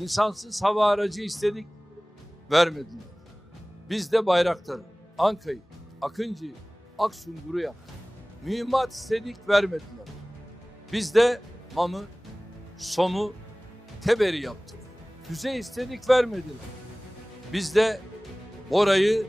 insansız hava aracı istedik, vermediler. Biz de Bayraktar'ı, Anka'yı, Akıncı'yı, Aksungur'u yaptık. Mühimmat istedik, vermediler. Biz de MAM'ı, SOM'u, TEBER'i yaptık. Füze istedik, vermediler. Biz de Bora'yı,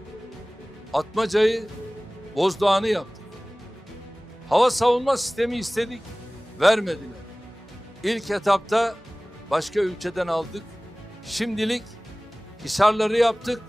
Atmaca'yı, Bozdoğan'ı yaptık. Hava savunma sistemi istedik, vermediler. İlk etapta başka ülkeden aldık. Şimdilik Hisarları yaptık.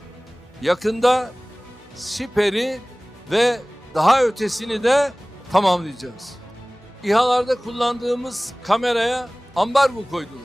Yakında Siper'i ve daha ötesini de tamamlayacağız. İHA'larda kullandığımız kameraya ambargo koydular.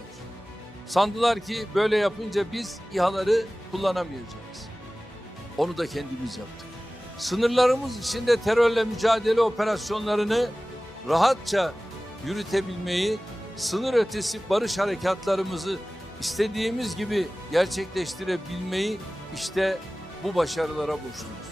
Sandılar ki böyle yapınca biz İHA'ları kullanamayacağız. Onu da kendimiz yaptık. Sınırlarımız içinde terörle mücadele operasyonlarını rahatça yürütebilmeyi, sınır ötesi barış harekatlarımızı istediğimiz gibi gerçekleştirebilmeyi işte bu başarılara borçluyuz.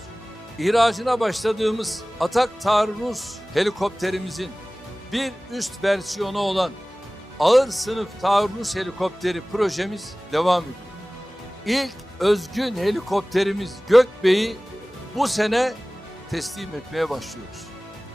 İhracına başladığımız Atak Taarruz helikopterimizin bir üst versiyonu olan ağır sınıf taarruz helikopteri projemiz devam ediyor. İlk özgün helikopterimiz Gökbey'i bu sene teslim etmeye başlıyoruz.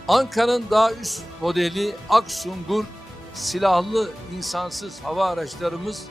Ankara'nın daha üst modeli Aksungur silahlı insansız hava araçlarımız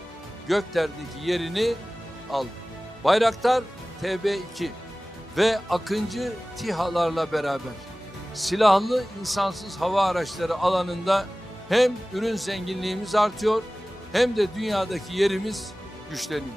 göklerdeki yerini aldı. Bayraktar TB2 ve Akıncı TİHA'larla beraber silahlı insansız hava araçları alanında hem ürün zenginliğimiz artıyor hem de dünyadaki yerimiz güçleniyor.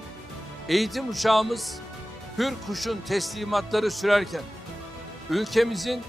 Eğitim uçağımız Hür Kuş'un teslimatları sürerken ülkemizin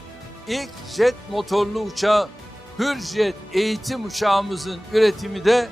ilk jet motorlu uçağı Hürjet eğitim uçağımızın üretimi de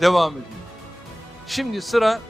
devam ediyor. Şimdi sıra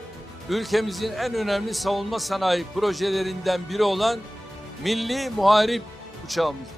ülkemizin en önemli savunma sanayi projelerinden biri olan Milli Muharip uçağımızda.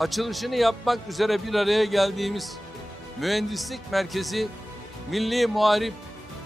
Açılışını yapmak üzere bir araya geldiğimiz Mühendislik Merkezi Milli Muharip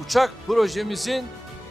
uçak projemizin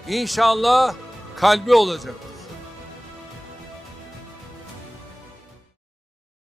inşallah kalbi olacak.